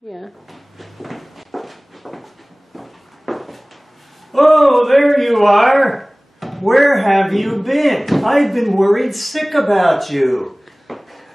Yeah. Oh, there you are. Where have you been? I've been worried sick about you.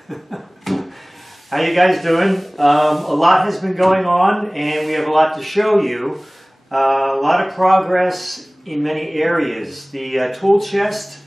How you guys doing? Um, a lot has been going on and we have a lot to show you. Uh, a lot of progress in many areas. The uh, tool chest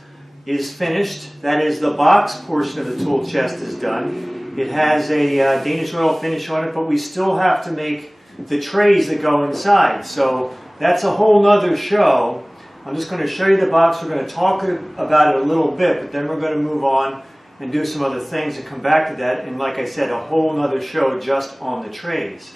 is finished. That is the box portion of the tool chest is done. It has a uh, Danish oil finish on it, but we still have to make the trays that go inside. So that's a whole nother show. I'm just going to show you the box. We're going to talk about it a little bit, but then we're going to move on and do some other things and come back to that. And like I said, a whole nother show just on the trays.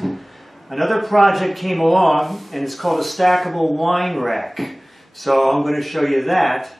Another project came along, and it's called a stackable wine rack. So I'm going to show you that.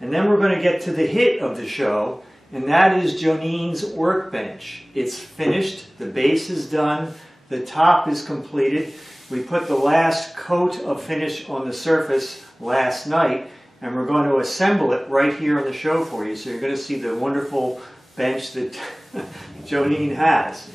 And then we're going to get to the hit of the show, and that is Jonine's workbench. It's finished, the base is done, the top is completed. We put the last coat of finish on the surface last night, and we're going to assemble it right here on the show for you. So you're going to see the wonderful bench that Jonine has.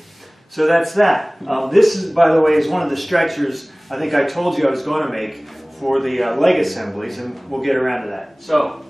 So that's that. Um, this, is, by the way, is one of the stretchers I think I told you I was going to make for the uh, leg assemblies, and we'll get around to that. So,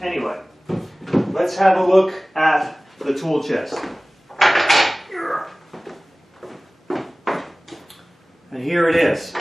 anyway. Let's have a look at the tool chest. And here it is.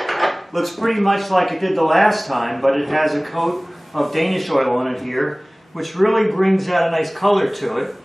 Looks pretty much like it did the last time, but it has a coat of Danish oil on it here, which really brings out a nice color to it.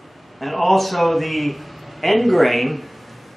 And also the end grain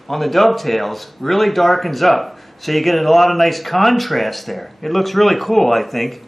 on the dovetails really darkens up. So you get a lot of nice contrast there. It looks really cool, I think.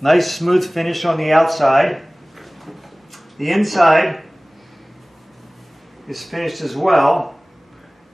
Nice smooth finish on the outside. The inside is finished as well.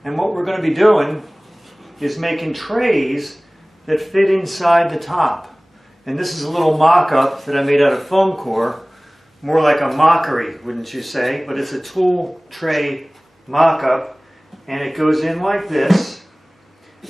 And what we're going to be doing is making trays that fit inside the top. And this is a little mock-up that I made out of foam core. More like a mockery, wouldn't you say? But it's a tool tray mock-up. And it goes in like this.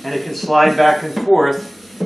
And it can slide back and forth.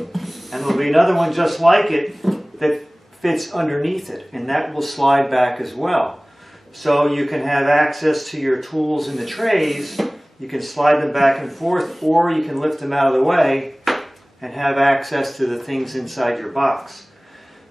And there'll be another one just like it that fits underneath it, and that will slide back as well. So you can have access to your tools in the trays, you can slide them back and forth, or you can lift them out of the way and have access to the things inside your box.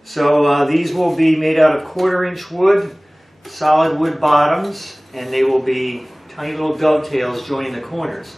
So uh, these will be made out of quarter inch wood, solid wood bottoms, and they will be tiny little dovetails joining the corners.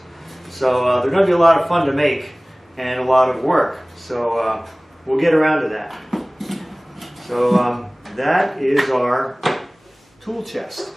So uh, they're going to be a lot of fun to make and a lot of work. So uh, we'll get around to that. So um, that is our tool chest.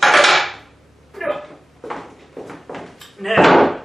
Now,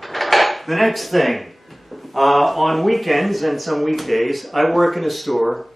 the next thing. Uh, on weekends and some weekdays, I work in a store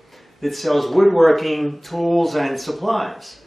that sells woodworking tools and supplies.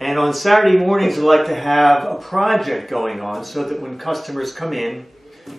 And on Saturday mornings, I like to have a project going on so that when customers come in,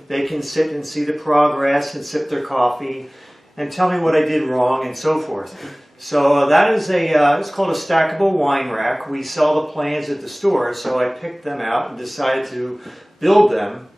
they can sit and see the progress and sip their coffee and tell me what I did wrong and so forth. So uh, that is a, uh, it's called a stackable wine rack. We sell the plans at the store, so I picked them out and decided to build them,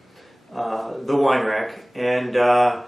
uh, the wine rack, and uh,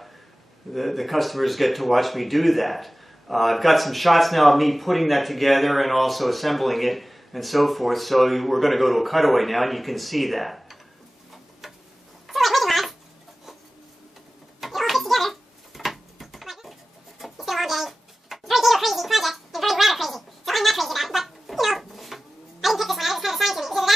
the, the customers get to watch me do that. Uh, I've got some shots now of me putting that together and also assembling it and so forth, so we're going to go to a cutaway now and you can see that.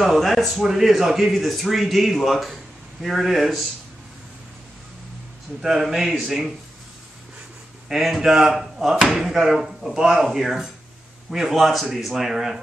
So that's what it is. I'll give you the 3D look. Here it is. Isn't that amazing? And uh, I even got a, a, bottle here. We have lots of these laying around.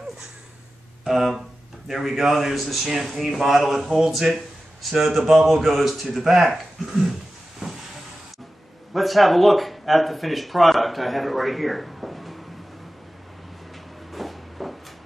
Um, there we go. There's the champagne bottle. It holds it so the bubble goes to the back. Let's have a look at the finished product. I have it right here.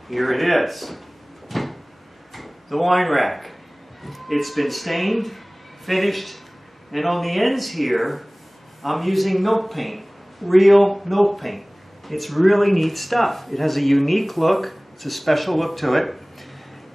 Here it is the wine rack. It's been stained, finished, and on the ends here, I'm using milk paint, real milk paint. It's really neat stuff. It has a unique look. It's a special look to it.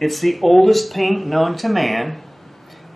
It's the oldest paint known to man.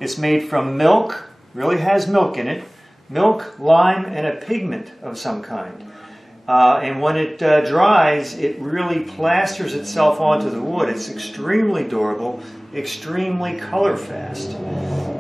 It's made from milk, really has milk in it, milk, lime, and a pigment of some kind. Uh, and when it uh, dries, it really plasters itself onto the wood. It's extremely durable, extremely color fast.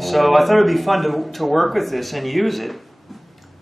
So I thought it would be fun to, to work with this and use it.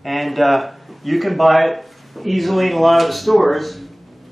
And uh, you can buy it easily in a lot of the stores.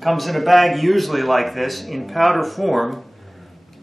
Comes in a bag usually like this in powder form.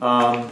Um,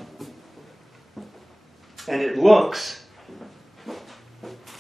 and it looks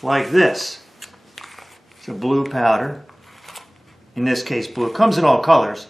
like this. It's a blue powder. In this case, blue. It comes in all colors.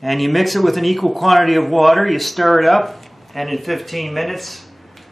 And you mix it with an equal quantity of water, you stir it up, and in 15 minutes,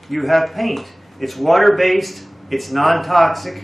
you have paint. It's water-based, it's non-toxic,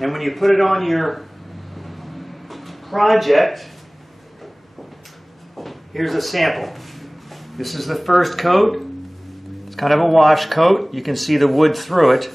and when you put it on your project, here's a sample. This is the first coat. It's kind of a wash coat. You can see the wood through it.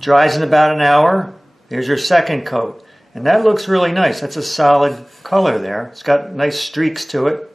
Dries in about an hour. Here's your second coat. And that looks really nice. That's a solid color there. It's got nice streaks to it.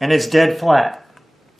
And it's dead flat.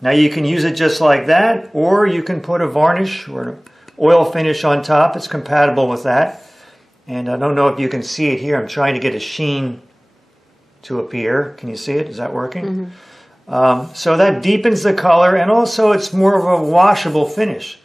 Now you can use it just like that, or you can put a varnish or an oil finish on top. It's compatible with that. And I don't know if you can see it here. I'm trying to get a sheen to appear. Can you see it? Is that working? Mm -hmm. um, so that deepens the color, and also it's more of a washable finish.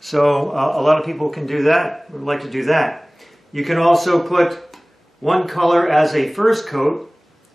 So uh, a lot of people can do that, would like to do that. You can also put one color as a first coat,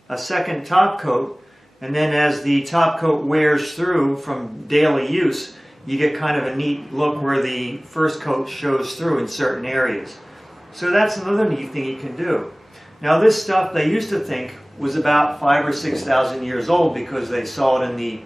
a second top coat, and then as the top coat wears through from daily use, you get kind of a neat look where the first coat shows through in certain areas. So that's another neat thing you can do. Now this stuff they used to think was about five or six thousand years old because they saw it in the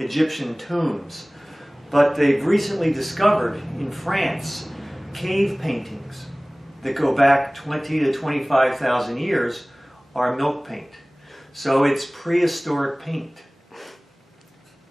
Egyptian tombs. But they've recently discovered in France cave paintings that go back 20 to 25,000 years are milk paint. So it's prehistoric paint.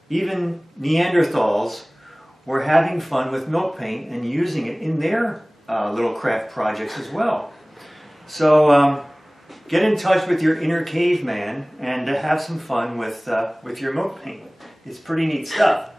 Even Neanderthals were having fun with milk paint and using it in their uh, little craft projects as well. So um, get in touch with your inner caveman and uh, have some fun with, uh, with your milk paint. It's pretty neat stuff.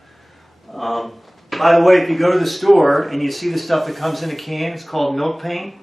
Um, by the way, if you go to the store and you see the stuff that comes in a can, it's called milk paint.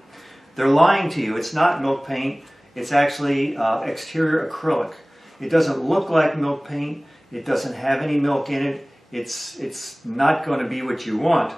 They're lying to you. It's not milk paint. It's actually uh, exterior acrylic. It doesn't look like milk paint. It doesn't have any milk in it. It's, it's not going to be what you want.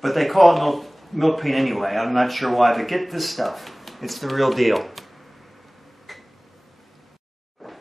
But they call it milk, milk paint anyway. I'm not sure why, but get this stuff. It's the real deal.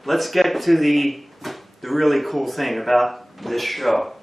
Let's get to the, the really cool thing about this show.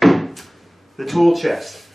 The tool chest.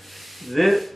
This,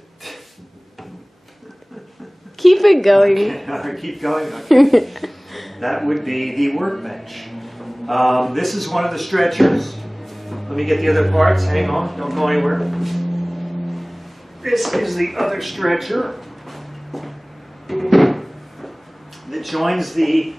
Keep it going. Okay, keep going. Okay. that would be the workbench. Um, this is one of the stretchers. Let me get the other parts. Hang on, don't go anywhere. This is the other stretcher that joins the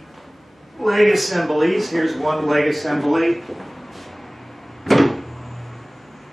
leg assemblies. Here's one leg assembly.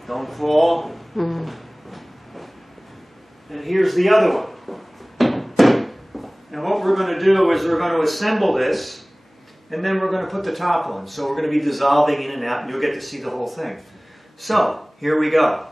Don't fall. Mm. And here's the other one. And what we're going to do is we're going to assemble this and then we're going to put the top on. So we're going to be dissolving in and out and you'll get to see the whole thing. So here we go.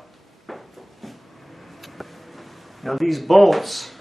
Now these bolts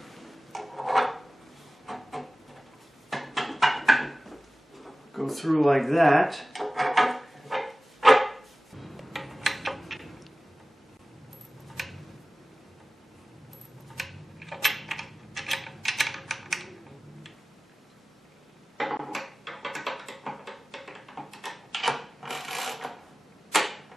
go through like that.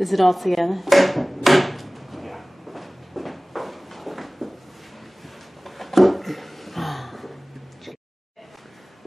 Is it all together?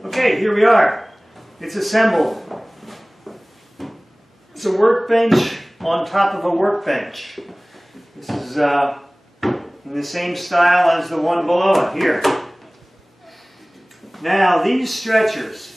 Okay, here we are. It's assembled. It's a workbench on top of a workbench. This is uh, in the same style as the one below it here. Now, these stretchers,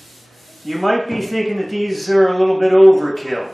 You might be thinking that these are a little bit overkill,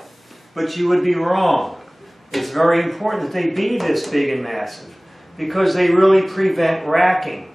but you would be wrong. It's very important that they be this big and massive because they really prevent racking.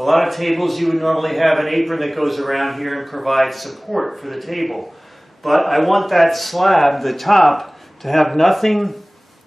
A lot of tables you would normally have an apron that goes around here and provides support for the table. But I want that slab, the top, to have nothing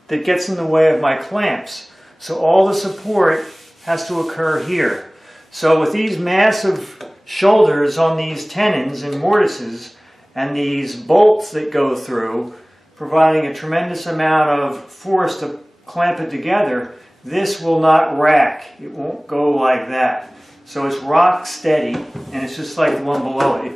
that gets in the way of my clamps. So all the support has to occur here. So with these massive shoulders on these tenons and mortises and these bolts that go through, providing a tremendous amount of force to clamp it together, this will not rack. It won't go like that. So it's rock steady, and it's just like the one below it. It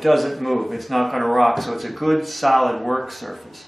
doesn't move. It's not going to rock. So it's a good, solid work surface.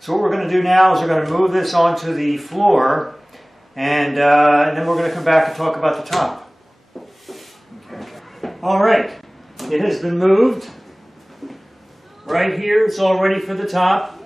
So what we're going to do now is we're going to move this onto the floor, and, uh, and then we're going to come back and talk about the top. All right, it has been moved. Right here, it's all ready for the top.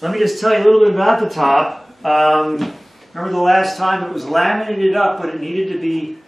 Let me just tell you a little bit about the top. Um, remember the last time it was laminated up, but it needed to be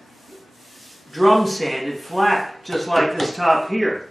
drum sanded flat, just like this top here.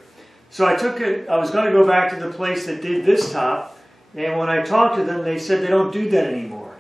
So I took it, I was going to go back to the place that did this top, and when I talked to them, they said they don't do that anymore.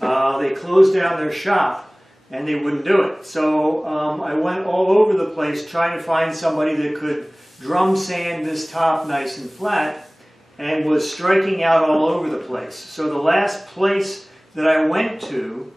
Uh, they closed down their shop and they wouldn't do it. So um, I went all over the place trying to find somebody that could drum sand this top nice and flat and was striking out all over the place. So the last place that I went to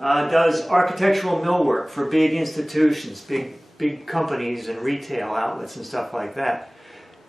uh, does architectural millwork for big institutions, big big companies and retail outlets and stuff like that.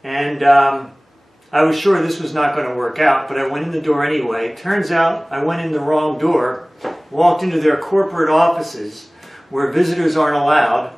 And um, I was sure this was not going to work out, but I went in the door anyway. Turns out I went in the wrong door, walked into their corporate offices where visitors aren't allowed,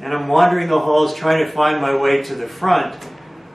and I'm wandering the halls trying to find my way to the front.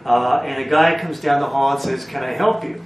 Uh, and a guy comes down the hall and says, Can I help you?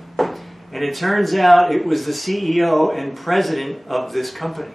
And it turns out it was the CEO and president of this company.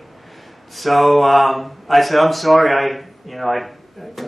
So um, I said, I'm sorry, I, you know, I,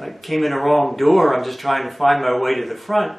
I came in the wrong door. I'm just trying to find my way to the front.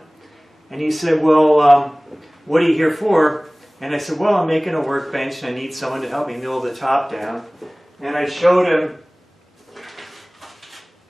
And he said, Well, um, what are you here for? And I said, Well, I'm making a workbench and I need someone to help me mill the top down. And I showed him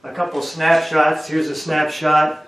a couple snapshots. Here's a snapshot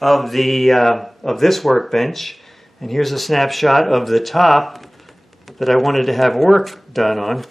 of the uh, of this workbench, and here's a snapshot of the top that I wanted to have work done on.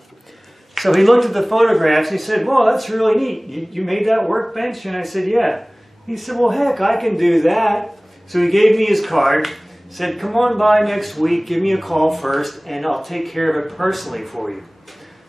So he looked at the photographs. He said, "Well, that's really neat. You, you made that workbench?" And I said, "Yeah." He said, "Well, heck, I can do that." So he gave me his card. Said, "Come on by next week. Give me a call first, and I'll take care of it personally for you."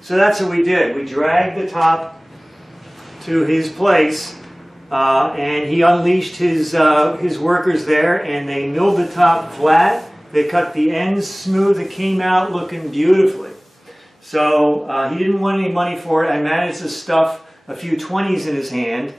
So that's what we did. We dragged the top to his place, uh, and he unleashed his uh, his workers there, and they milled the top flat. They cut the ends smooth. It came out looking beautifully. So uh, he didn't want any money for it. I managed to stuff a few 20s in his hand,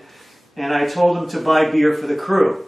and I told him to buy beer for the crew.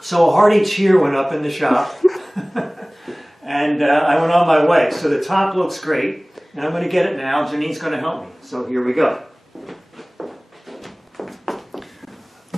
So a hearty cheer went up in the shop, and uh, I went on my way. So the top looks great, and I'm going to get it now. Jonine's going to help me. So here we go.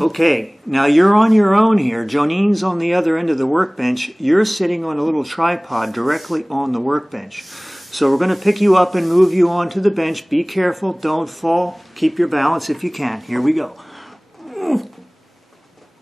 Okay, now you're on your own here. Jonine's on the other end of the workbench. You're sitting on a little tripod directly on the workbench. So we're going to pick you up and move you onto the bench. Be careful, don't fall. Keep your balance if you can. Here we go.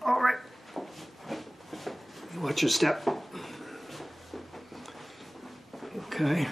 All right. Watch your step. Okay.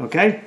Okay.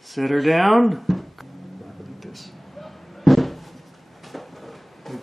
Set her down. Like this.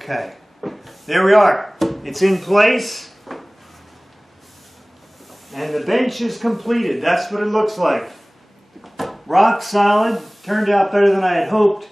Okay. There we are. It's in place. And the bench is completed. That's what it looks like. Rock solid. Turned out better than I had hoped.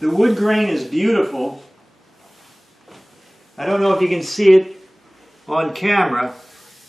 The wood grain is beautiful. I don't know if you can see it on camera,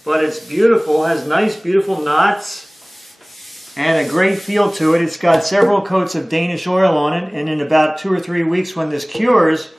but it's beautiful. Has nice, beautiful knots and a great feel to it. It's got several coats of Danish oil on it, and in about two or three weeks when this cures,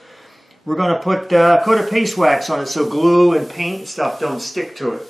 we're going to put uh, a coat of paste wax on it so glue and paint and stuff don't stick to it.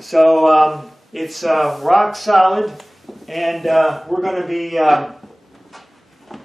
So um, it's uh, rock solid, and uh, we're going to be um,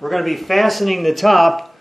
we're going to be fastening the top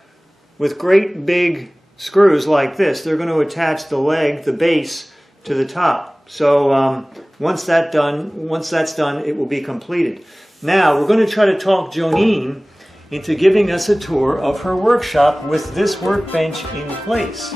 with great big screws like this. They're going to attach the leg, the base, to the top. So um, once that done, once that's done, it will be completed. Now we're going to try to talk Jonine into giving us a tour of her workshop with this workbench in place.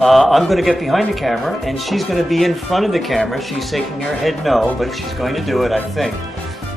Uh, I'm going to get behind the camera and she's going to be in front of the camera. She's shaking her head no, but she's going to do it, I think.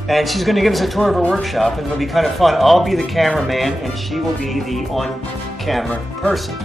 And she's going to give us a tour of her workshop and it'll be kind of fun. I'll be the cameraman and she will be the on camera person.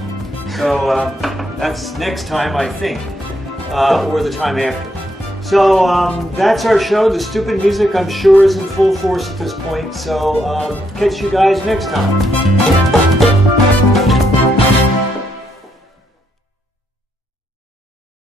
So uh, that's next time, I think, uh, or the time after. So um, that's our show. The stupid music, I'm sure, is in full force at this point. So um, catch you guys next time.